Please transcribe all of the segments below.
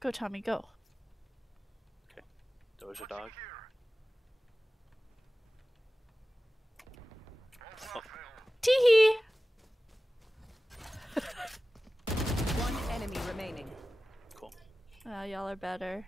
Go, Tommy, go. Okay. Doja dog. Teehee! One enemy remaining. Cool. Ah, y'all are better.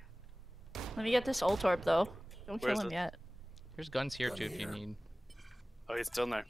Let me get this ult orb though. Don't Where kill him it? yet. There's guns here too if you need. Oh, he's still in there.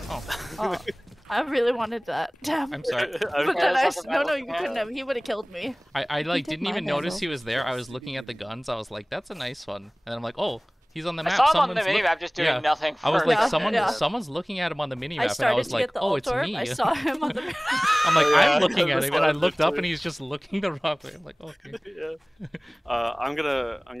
Oh, Oh, I really wanted that. Damn. I'm sorry. But I- then I that's s- not no no you couldn't have. He would have killed me. I, I like didn't my even notice he was there. I was looking at the guns. I was like, that's a nice one. And I'm like, oh, he's on the map. I map. saw him on the Someone's look- minimap just doing yeah. nothing. I was like, Yeah, someone, yeah. someone's looking at him on the minimap, I and I started was to like, get the oh, ult it's me. I saw him on the. I'm like, Oh, yeah, I'm looking at him, and I looked up, too. and he's just looking the wrong way. I'm like, okay. yeah. Uh, I'm gonna I'm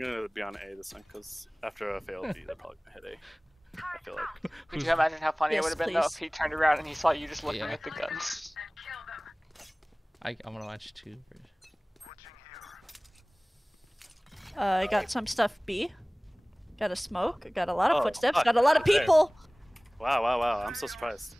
gonna be on A this time because after a failed B, they're probably gonna hit A. I feel like. Could Who's- you imagine how funny Yes, it would have been though if he turned around and he saw you just looking Yeah. at the guns? I, I'm gonna watch two. Uh, I got some stuff B. Got a smoke. Got a lot of Oh, footsteps. fuck. Got a lot of people. Wow, wow, wow! I'm so surprised.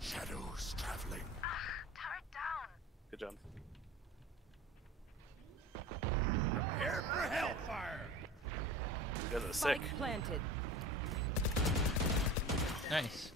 Shadows traveling. Good job. Prepare for hellfire. You guys are sick. Spike planted. Nice.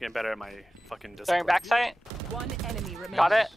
Getting better at my fucking discipline. Throwing backside? One enemy remaining. Got it?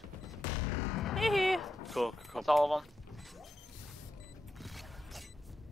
Hehe. Cool, cool. That's all of them.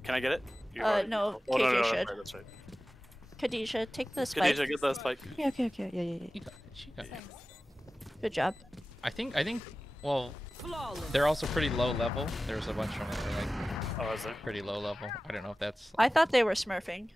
Can I get it? You've Uh, already- no, Oh, no, no, KJ no, should. That's right. That's. Khadijah, take the spike. Khadijah, get the spike. Okay, okay, okay. Yeah, yeah, yeah. You got. She got it. Good job. I think. I think. Well, Flawless. they're also pretty low level. There's a bunch of them that are like Oh, is there? pretty low level. I don't know if that's. I thought they were smurfing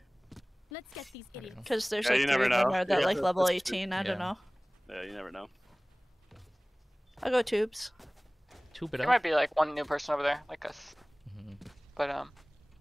Let's get these idiots. because there's Yeah, like you three of them are that Yeah, like level that's true. 18. I don't know. Yeah, you never know. I'll go tubes. Tube it There up. might be like one new person over there, like us. Mhm. But um,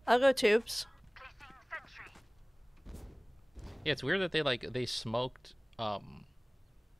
I'll go tubes. Yeah, it's weird that they like they smoked um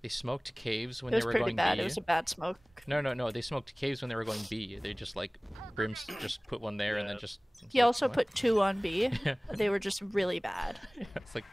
they smoked caves when It was they were going bad. B. It was a bad smoke. No, no, no. They smoked caves when they were going B. They just like Brims just put one there and then just. it's He like, also what? put two on B. They were just really bad. it's like,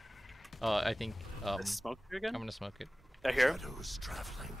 uh, I think um, Is smoke here again? I'm gonna smoke it. I hear him. Shadows traveling.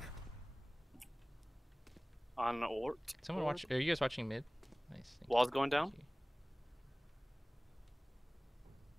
on Ort. Someone Ort? watch. Are you guys watching mid? Nice. thank Walls going down. you.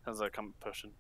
How's that come pushing?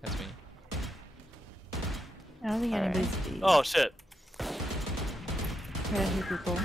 That's me. I don't think Alright. anybody's B. Oh shit! I gotta hear people.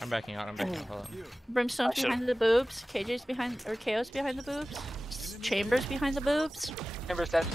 I'm backing out. I'm backing out. Hold on. Brimstone's behind the boobs. KJ's behind, or KO's behind the boobs. Chambers behind the boobs. Chambers dead.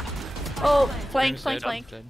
Oh, flank, Brims flank, flank. dead.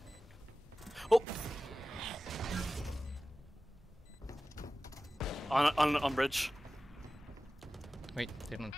On on on bridge. Wait, they don't.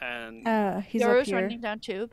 And Uh, he's up Yoru's here. running down tube.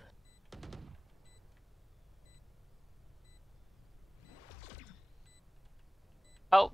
Help.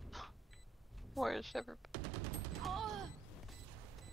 Where is everybody?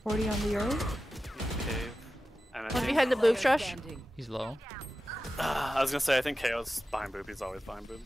40 on the Yoru. cave. And I One behind the boobs, Josh. Standing. He's low. I was gonna say I think KO's behind boob. He's always behind boob.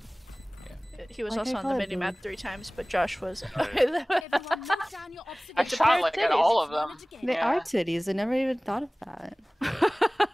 He was Like also on the mini map three times, but Josh was. Everyone note down your I It's a shot of like at all of them. They Yeah. are titties. I never even thought of that.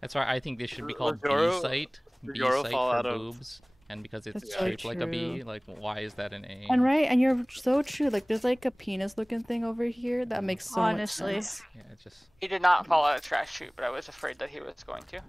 That's why I think they should be Will called B site. B site for out of- boobs. And because it's That's so shaped like a B, true. like why is that an A? And right, and you're so true. Like, there's like a penis-looking thing over here that makes so Honestly. much sense. Yeah, it just. He did not fall out of trash chute, but I was afraid that he was going to.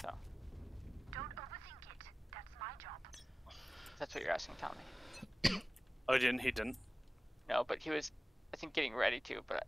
So. Don't overthink it. That's my job. That's what you're asking, Tommy. Oh, he didn't. He didn't. No, but he was, I think, getting ready to. But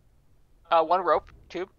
uh, one rope tube.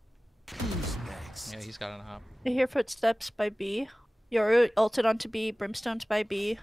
Who's next? Yeah, he's got an hop. I hear footsteps by B. Yoru ulted onto B. Brimstone's by B.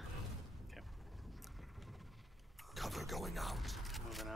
Cover going out. Moving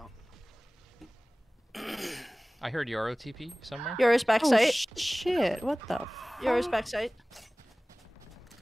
out. I heard Yoru TP somewhere. Yoru's back Oh sight. sh- shit! What the? Yoru's fuck? back sight.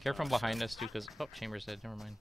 Care from behind us too, cause oh, Chambers dead. Never mind.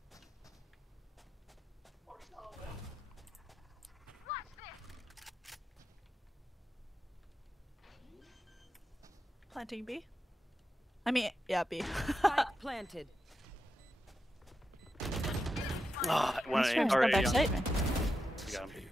Planting B. I mean, yeah, B. Planted. Ah, one That's A right. or Go yeah. sight. We got him.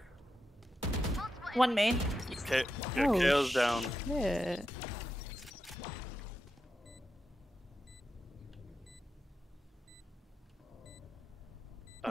One main. K yeah, Oh, KO's down. Shit.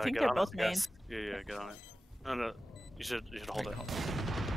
think get they're on it, both main. guys. Yeah, yeah, get on it. No, no, you should, you should hold it. hold on.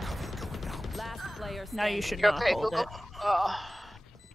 Cover going out. Last player Now you should You're not okay, hold Google. it. Uh,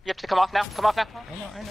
you have to come off now. Come off now. I know, I know.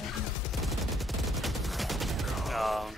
Um,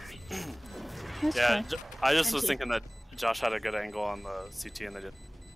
yeah, fine. J- I just Thank was you. thinking that Josh had a good angle on the CT and they did.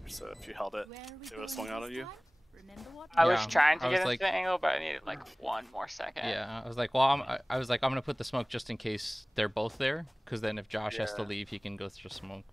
So if you held it, Where it would have swung out this at you. time? Remember what I we was trying to I get was into like- the angle, but I needed like one more second. Yeah, I was like, well, I'm, I, I was like, I'm gonna put the smoke just in case they're both there, because then if Josh has to leave, he can go through smoke.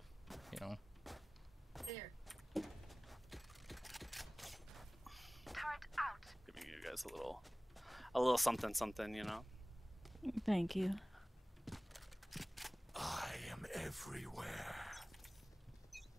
You know. Giving you guys a little, a little something, something, you know. Thank you. I am everywhere.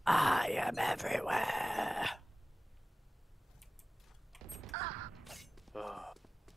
I am everywhere. Ugh.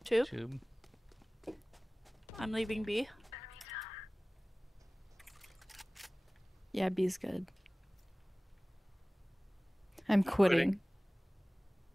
Two. Tube. I'm leaving B. Yeah, B's good. I'm quitting.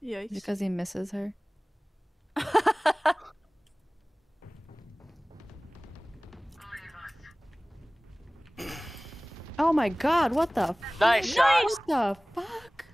quitting Yikes. because he misses her. My god, what the Nice shot. what the fuck?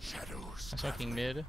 Shadows. I'm smoking mid.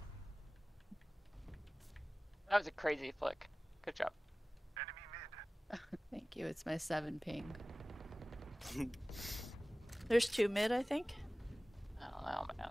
That was a crazy flick. Good job. Thank you, it's my seven ping. There's two mid, I think. I don't know, man.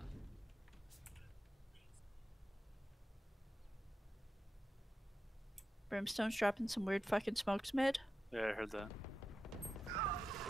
Brimstone's dropping some weird fucking smokes mid. Yeah, I heard that.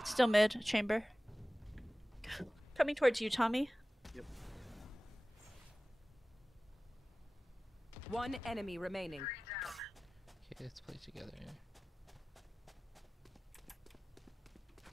Still mid, chamber. Coming towards you, Tommy. Yep. One enemy remaining. Okay, let's play together. Yeah.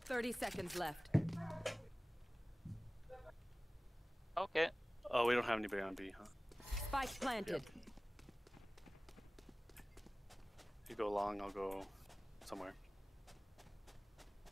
30 seconds left. Okay. Oh, we don't have anybody on B, huh? Spike planted. You go long, I'll go somewhere.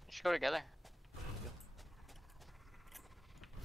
We should go together.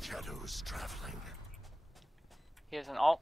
Shadows traveling. He has an alt.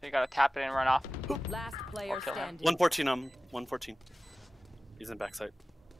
So you gotta tap it and run off. Last player standing. 114, um, 114. He's in backside.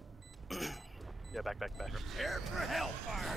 yeah, back, back, back.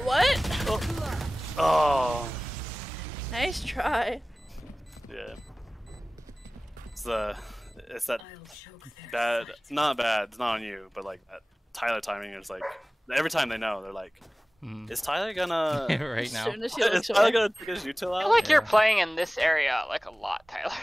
What? Oh, Nice try. yeah. It's the, it's that bad, not bad, it's not on you, but like that Tyler timing is like, every time they know, they're like, Mhm. is Tyler gonna, right now. As soon as he is Tyler away. gonna take his util I feel like you're playing in this area like a lot, Tyler.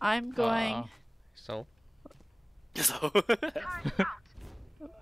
I'm going. Uh, so So,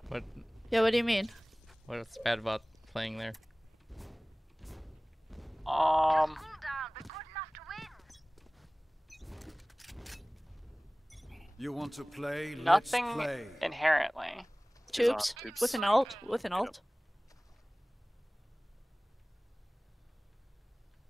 what? Yeah, what do you mean? What's bad about playing there? Um, You want to play? nothing Let's play. inherently. He's Tubes? tubes. With an alt? With an alt?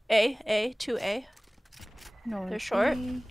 A, A, 2A. No, They're short. me.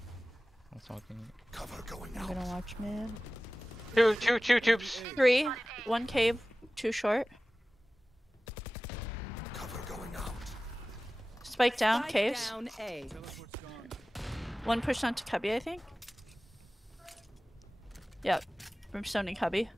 I'm smoking. Cover going out. I'm out. gonna watch mid. Two, two, two tubes. Three, one cave, two short. Cover going out. Spike down, Spike caves. down A. One push onto cubby, I think. Yep. Brimstone and cubby.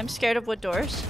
I'm scared of wood doors.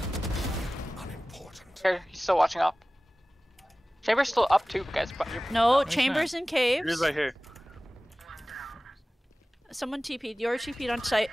Unimportant. Here, he's still watching up. Chamber's still up too, guys. But you're No, he's chambers and He's right here. Someone TP'd. You're TP'd on site.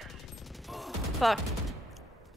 Fuck.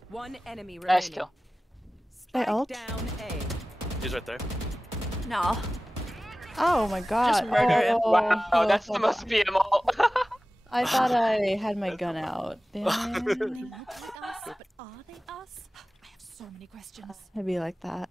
One enemy remaining. nice kill. I ult? down A. He's right there. No. Oh my god. murder him. Oh, Wow, that's the most BM ult. I thought I had my gun out. Damn it. They look like us, but are they us? I have so many questions. I'd be like that.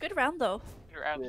Good round though. Good round.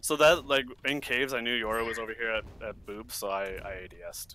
So that, like, in caves, I knew Yoru was over here at, at boob, so I, I ADS'd.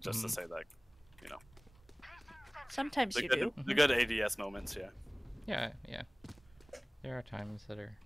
Just to Mhm. say that, you know. Sometimes the you good, do. the good ADS moments, yeah. Yeah, yeah. There are times that are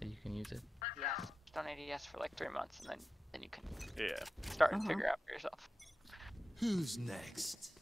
that you can use it. Yes. Done ADS for like three months, and then then you can Yeah. start and Uh-huh. figure out for yourself. Who's next?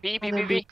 B B And B B.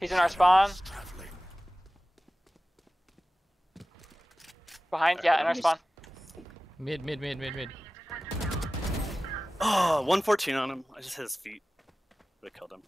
He's in our spawn. Behind, yeah, in our spawn. Mid, mid, mid, mid, mid. Oh, 114 on him. I just hit his feet. Would have killed him.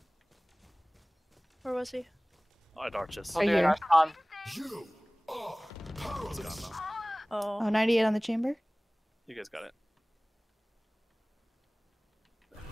Where was he? Oh, I'd arches. We'll Right do it in here. Our. You are powerless. Oh. Oh, 98 on the chamber. You guys got it.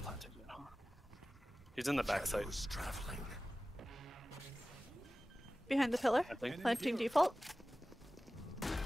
Planted it, huh? He's in the backside, Shadows traveling. Behind the pillar. I. Planting default.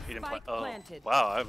He didn't Spike plant. Oh, planted. wow. I have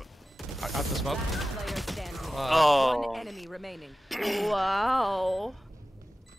I got the smoke. Last player standing. Uh, oh. One enemy remaining. wow.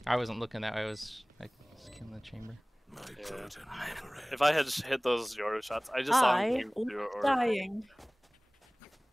I wasn't looking that way. I was like killing the chamber. My Yeah. burden never ends. If I had hit those Yoru shots, I just saw him I aim am through or dying.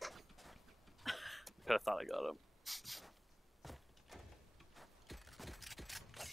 could have thought I got him.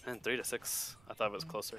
And three to six. I thought it was closer.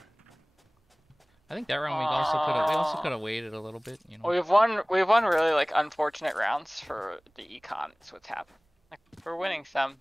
I think that round we also could have we also could have waited a little bit. You know. We've won. We've won really like unfortunate rounds for the econ. Is what's happened. Like, we're winning some,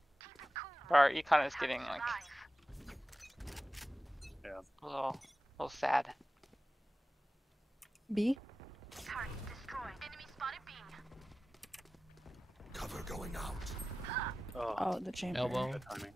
but our econ is getting like Yeah. a little, a little sad. B. Cover going out. Oh, Oh, the chamber. Elbow. good timing.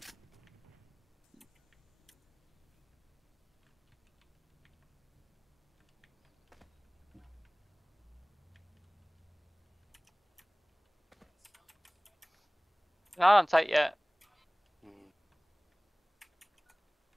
Not on site yet.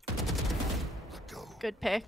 Let go. Good pick.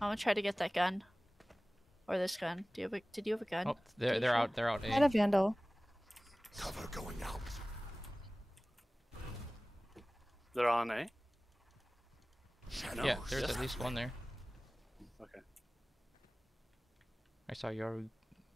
I'm gonna try to get that gun. Or this gun. Do you have a, did you have a gun? Oh, they're they're out. They're out. I had a A. vandal. Cover going out. They're on A. Shadows. Yeah, there's at least one there. Okay. I saw Yoru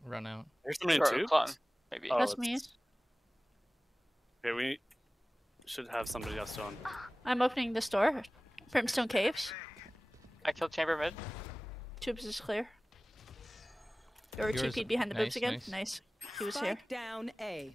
run out. There's somebody in Or two. clone, maybe. Oh, That's me. it's- Okay, we should have somebody else on. I'm opening this door. Brimstone Caves. I killed chamber mid. Tubes is clear. Or Yours- 2 behind the boobs again. nice. Nice. He was here. Down A.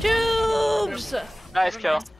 Tubes! Nice kill.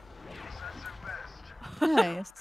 Nice.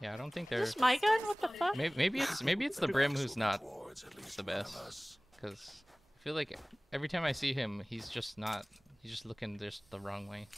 Yeah, I don't think there is. Is they're. this my gun? What the fuck? Maybe, maybe it's maybe it's the Brim who's not Towards at least the best. because I feel like every time I see him, he's just not. He's just looking just the wrong way.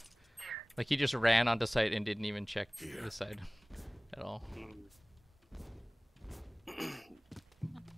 Like he just ran onto site and didn't even check the side at all. Hmm.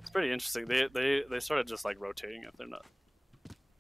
It's pretty interesting. They they they started just like rotating if they're not.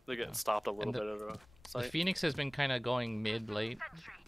They get stopped a little the- bit of a The site. Phoenix has been kind of going mid late,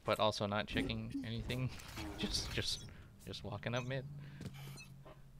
but also not checking anything. just just just walking up mid.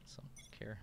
So care.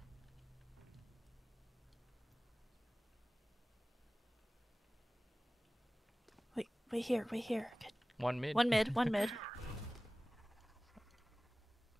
Wait, wait here, wait here. Good. One mid. One mid, one mid.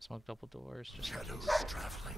Smoke double doors. Just Shadows traveling.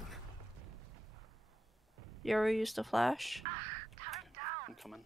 Yoru used a flash. I'm coming.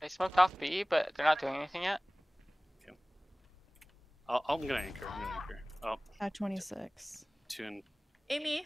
They smoked off B, but they're not doing anything yet. I'll, I'm gonna anchor. I'm gonna anchor. Oh, At 26. two and Amy,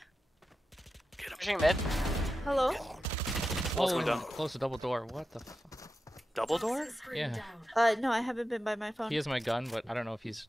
Pushing mid. hello. Also oh, down. close the double door. What the? Fuck? double door. Yeah. Uh, no, I haven't been by my phone. He has my gun, but I don't know if he's.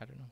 I don't know.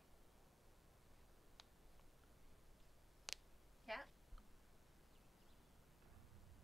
Yeah.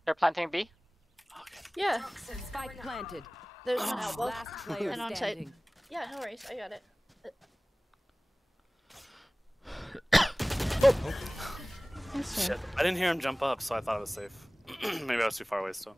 They're planting B. Yeah, Spike planted. there's one elbow. Last player And on site. standing. Yeah, no worries, I got it. Nice sir. Shit. I didn't hear him jump up, so I thought it was safe. Maybe I was too far away still.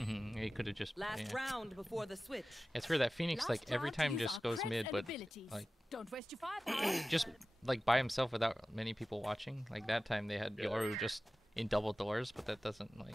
hmm He could have just. Last yeah. round before the switch. It's weird that Phoenix like every time just goes mid, but like Don't waste your firepower. just like by himself without many people watching. Like that time they had Yeah. Yoru just in double doors, but that doesn't like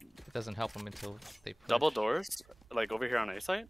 it doesn't help him until they push. Double doors, like over here on A site.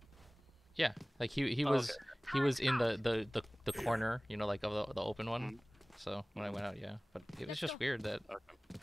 Yeah, like he he Oh, was okay. he was in the the the, the corner, you know, like of the the open one. Mhm. So when I went out, yeah, but it was just weird that Okay.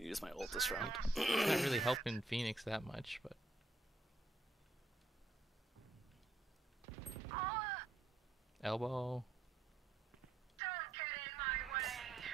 Use my ult this round. it's not really helping Phoenix that much, but. Elbow.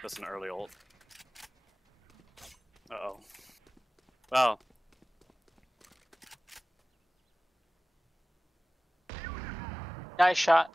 That's an early ult. Uh oh. Wow. Nice shot.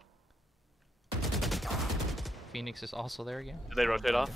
Phoenix is also there again. Did they rotate off?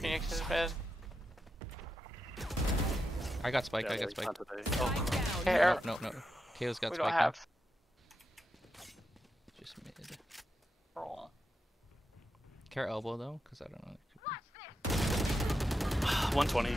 Phoenix is mid. I got spike. Yeah, I got like, spike. Oh, Spike No, no, no. KO's got We spike. don't now. have. Just mid. Roll. Care elbow though, because I don't know. 120.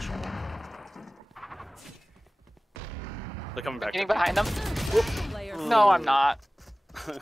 They're coming back. Getting behind them. Player No, I'm not. Ooh,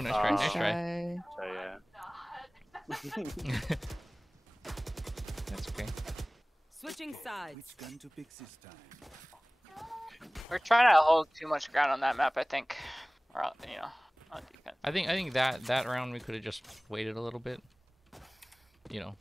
nice try. Nice try. Try. yeah. That's okay. Switching sides. Which gun to pick this time? We're trying to hold too much ground on that map, I think. Or, on- you know, on defense. I think I think that that round we could have just waited a little bit. You know,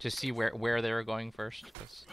to see where where they were going first. 'cause-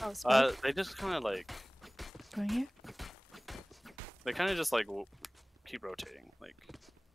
Oh, Uh, they just kind of like Going here. they kind of just like keep rotating. Like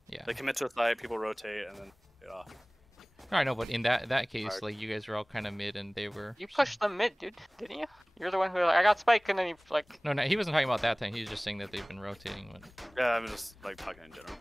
yeah. they commit to a side, people rotate, and then yeah. I know, but in that that case, Hard. like you guys were all kind of mid, and they were. You pushed them mid, dude, didn't you? You're the one who like, I got Spike, and then you like, No, no, he wasn't talking about that thing. He was just saying that they've been rotating. But... Yeah, I'm just like talking in general.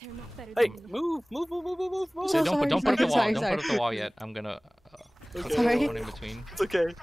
They're not better Hey, move, move, move, move, move, move, move. So don't put, sorry, don't put up the wall. sorry, don't put up the wall yet. I'm gonna uh, okay. Sorry. one in between. It's okay.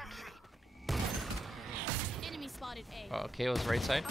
Enemy spotted A. Uh, KO's right side.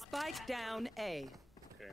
Spike down A. Okay.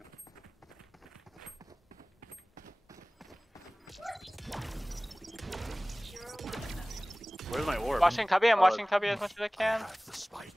Where's my orb? watching Cubby. I'm Uh, watching Cubby as much as I I can. have the spike.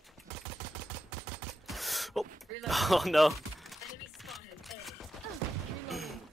Oh no.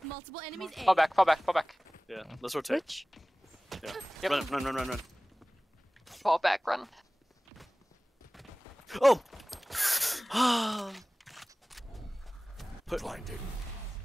Multiple enemies Fall back, fall back, fall back. Yeah, let's rotate. Which? Yeah. Yep. Run, run, run, run, run. Fall back, run. Oh! Blinding.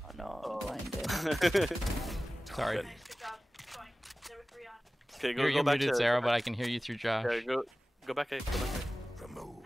Oh no, Oh. I'm blinded. Sorry. okay, go, You're, go you're back muted, to Sarah, but I can hear you through Josh. Yeah, go, go back A. Go back Remove.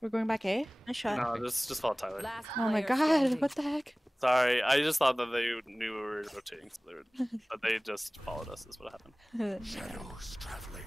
We're going back A. Nice shot. No, just, just follow Tyler. Last Oh my god, standing. what the heck? Sorry, I just thought that they knew we were rotating, so they were, but they just followed us. Is what happened. Shadows traveling.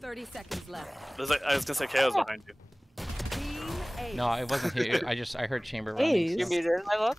Thirty seconds left. There's like, I was gonna say KO's behind you. Team A. No, it wasn't here. I just I heard chamber running. Hey. You so- muted, my love.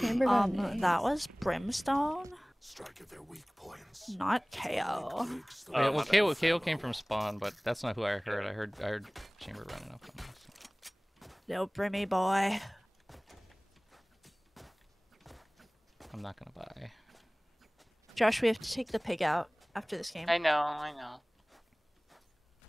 Chamber Um, gun, that was Brimstone, Strike at their weak points. not KO. Breaks Oh, yeah, Oh, well, KO, KO came from spawn, but that's not who I heard. I heard I heard chamber running up on us. No Brimmy boy. I'm not gonna buy. Josh, we have to take the pig out after this game. I know, I know.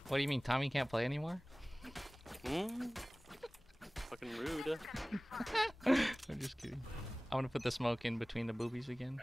What do you mean, Tommy can't play anymore? Hmm? Fucking rude. I'm just kidding. I want to put the smoke in between the boobies again.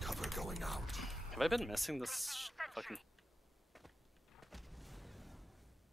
Cover going out. Have I been missing this fucking?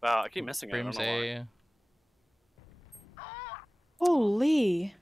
Wow, I keep missing it. I don't Brims know why. A. Holy.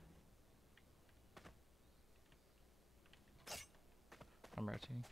I'm rotating.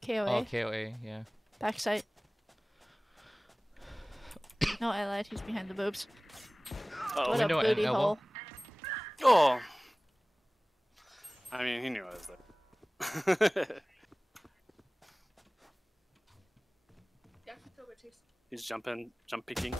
KOA. Oh, KOA, yeah. Backside. No, I lied. He's behind the boobs. Uh-oh. what window a and booty elbow. hole. Oh. I mean, he knew I was there. He's jumping, jump peeking.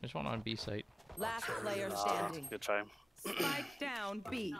There's one on B site. Last player ah, standing. Good try. Spike down B.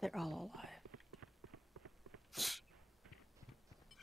They're all alive.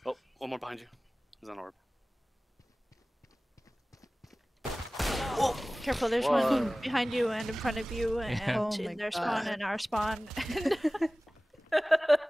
Oh, one more behind you. He's on orb. Oh. Careful, there's Whoa. one behind you and in front of you and Oh in their spawn and our spawn.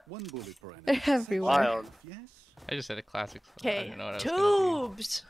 One bullet per They're enemy. everywhere. Wild. Yes. I just had a classic. Okay, didn't know what I was gonna do. tubes!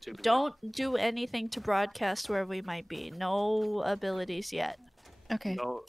Two people. Don't do anything to broadcast where we might be. No abilities yet. Okay. No.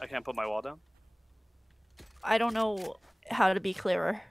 I can't put my wall down. I don't know how to be clearer.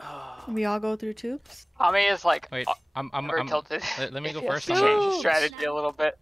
We all go through tubes? Tommy is like Wait, uh, I'm I'm, I'm tilted. let, let me go first. to change gonna, his Ooh. strategy a little bit.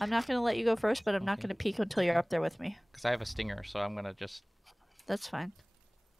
I'm not gonna let you go first, but I'm not gonna peek until you're up there with me. cause I have a stinger, so I'm gonna just That's fine.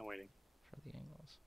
I'm waiting. for the angles.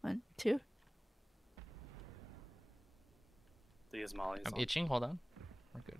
One, two. They use Molly. I'm itching. Hold on. We're good.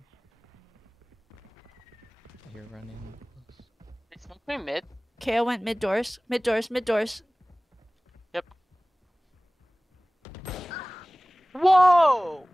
I hear running. close. They smoked me mid. KO went mid doors. Mid doors. Mid doors. Yep. Whoa!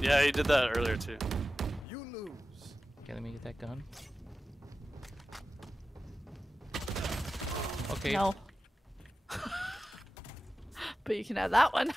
Yeah, he did that earlier too. You lose. Okay, let me get that gun. Okay. No. but you can have that one.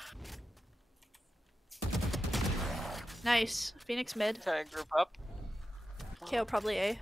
Nice. Phoenix mid. Try to group up. KO probably A.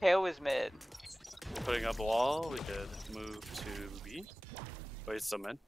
KO is mid. Putting up a wall, we could move to B. Wait, still mid.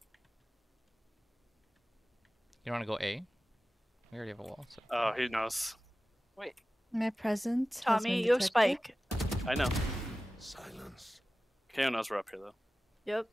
You want to go A? We already have a wall. So. Oh, he knows. Wait. My presence. Tommy, been you have spike. I know. Silence. KO knows we're up here though. Yep.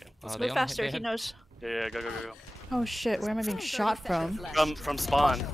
Okay. Oh, let's they Move faster. they He knows. Yeah, yeah, go, go, go, go. Oh shit, where am I being shot from? From from spawn.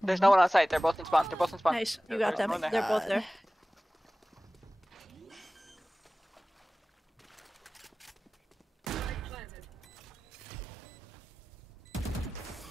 Charges. There's no one on site. They're both in spawn. They're both in spawn. Nice. You got there's them. one there. They're both there.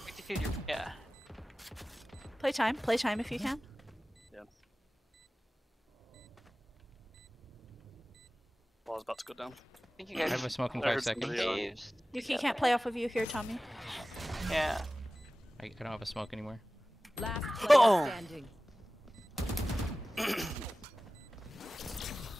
We defuse. Yeah. Play time. Play time if you can. Wall's about to go down. I think you I have a smoke in five seconds. on- You can't play off of you here, Tommy. Yeah. I, I don't have a smoke anymore. Last player Oh. standing.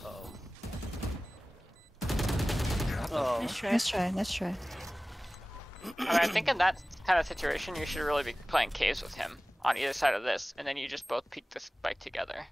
Uh-oh. Oh. Nice try. Nice try, nice try. I mean, I think in that kind of situation, you should really be playing caves with him on either side of this, and then you just both peek the spike together.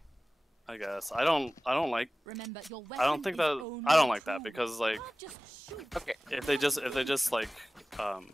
I guess. I don't I don't like Remember, your I don't think that I don't like that because like Not just shoot. Okay. if they just if they just like um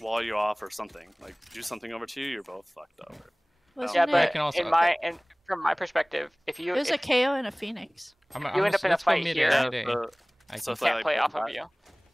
wall you off or something, like do something over to you, you're both fucked over. Wasn't Yeah, it? but can also- in my and from my perspective, if you It was a KO and a Phoenix. I'm, You I'm end up in a fight mid here. A, Yeah, the- I so can- if they, can't like, play off of you,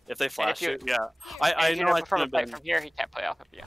If they flash you- it, yeah. I I you know I should from a have fight been from here, he can't play off of you.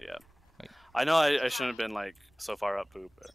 yeah. Wait. I know I, I shouldn't have been like so far up boop, but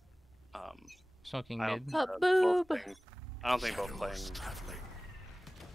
um Smoking I mid. Up uh, boob. playing- I don't think both playing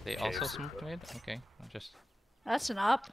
They also so- smoked mid? Okay. I'll just That's an up.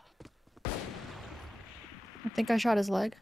I think I shot his leg.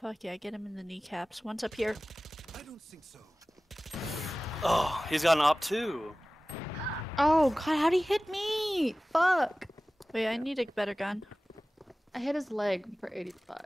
Fuck yeah, get him in the kneecaps. One's up here. I don't think so. Oh, he's got an op too. Oh god, how'd he hit me? Fuck. Wait, I need a better gun. I hit his leg for 85.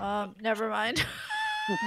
Um, never mind.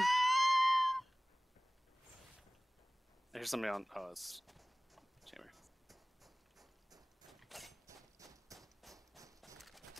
There's somebody on oh it's chamber.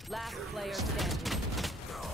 Last player standing.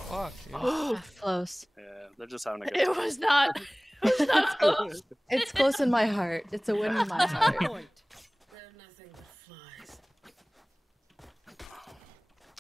Fuck. dude. Close. Yeah, they're just having a good it time. was not. It was not close. It's close in my heart. It's a win in my heart. Point.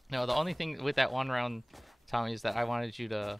No, the only thing with that one round, Tommy, is that I wanted you to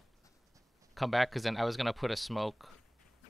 come back because then I was gonna put a smoke,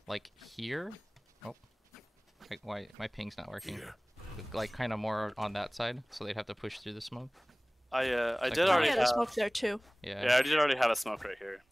like here. Oh, like why my ping's not working? Here. Like kind of more on that side, so they'd have to push through the smoke. I uh I Like did how- I already had a smoke there too. Yeah. Yeah, I did already have a smoke right here.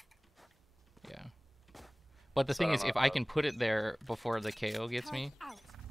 Yeah. But the So thing is, don't if know I can put it there before the KO gets me,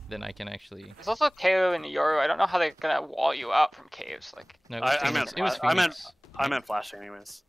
then I can actually. There's also KO and Yoru. I don't know how they're gonna wall you out from caves. Like, No, it was I, I meant it was I meant I meant flashing anyways.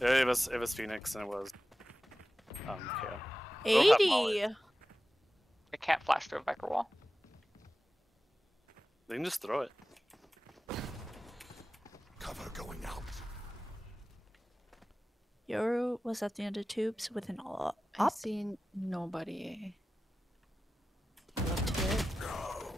It was it was Phoenix and it was um KO. They'll have Molly. 80. they can't flash through a Viper wall. They can just throw it. Cover going out. Yoru was at the end of tubes with an all I've seen nobody. I love to hear it.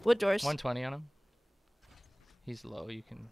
Wood doors. 120 on him. He's low. You can. Do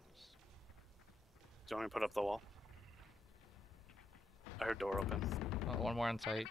you want me to put up the wall? I heard door open. Oh, one more on site.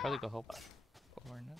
Probably go help. Or not.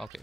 Okay.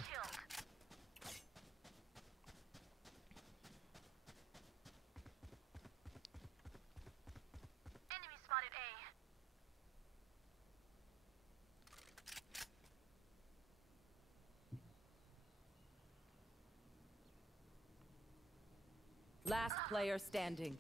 Last player standing.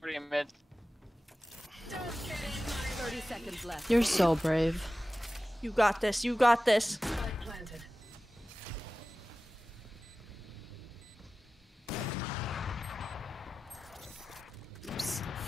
30 mid. 30 seconds left. You're so brave. You got this. You got this.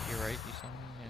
You're right. You saw me.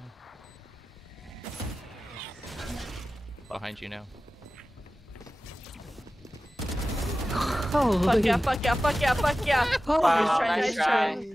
Yeah. Behind you now. Oh, fuck yeah, fuck yeah, fuck yeah, fuck yeah. Oh, wow, nice try, nice try. try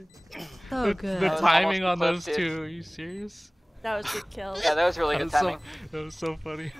so the, good. the That timing on those clipped, two. Are you serious? That was good kills. Yeah, that was really That good was, so, timing. that was so funny.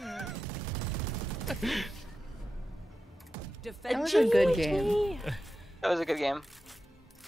That was a good game. That was a good game.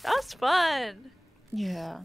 That was fun. Yeah.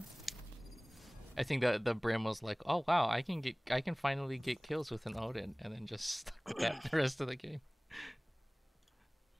I think that the brim was like, oh wow, I can get, I can finally get kills with an Odin, and then just stuck with that the rest of the game.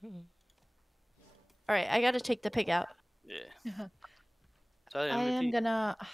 All right, I gotta take the pig out. Yeah. You, I am gonna ah,